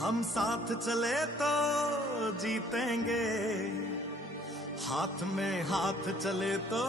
हम साथ चले तो जीतेंगे हाथ में हाथ चले तो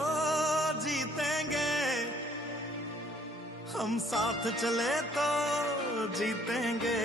जीतेंगे हम साथ चले तो जीतेंगे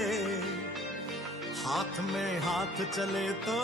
हाथ में हाथ चले तो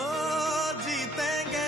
जीतेंगे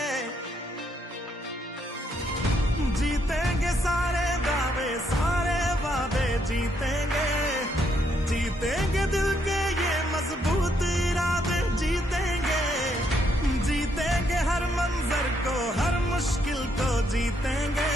જીતेंगे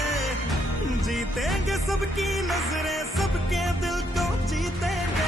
जीतेंगे सबकी नजरें सबके दिल को जीतेंगे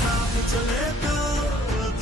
साथ चले तो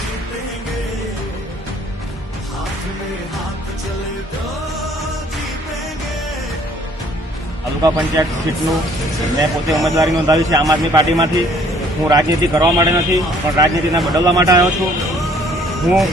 जीतेंगे हाथ में हाथ चले तो जीतेंगे અમુકા પંચાયત ફિટનું મે પોતે ઉમેદવારી નોંધાવી છે આમ આદમી પાર્ટીમાંથી હું રાજનીતિ કરવા માટે નથી પણ રાજનીતિને બદલવા માટે આવ્યો છું હું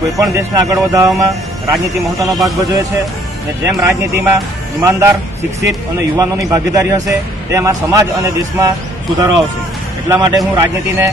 કોઈ પણ દેશને આગળ વધારવામાં રાજનીતિ મહત્વનો ભાગ ભજવે છે ને જેમ રાજનીતિમાં ઈમાનદાર શિક્ષિત અને યુવાનોની ભાગીદારી હશે તેમ આ સમાજ અને દેશમાં સુધારો આવશે એટલા માટે હું રાજનીતિને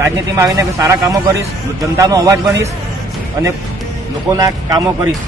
રાજનીતિમાં આવીને સારા કામો કરીશ જનતાનો અવાજ બનીશ અને લોકોના કામો કરીશ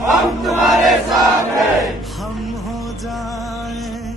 हम तुम्हारे साथ हैं हम हो जाए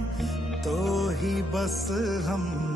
तो ही बस हम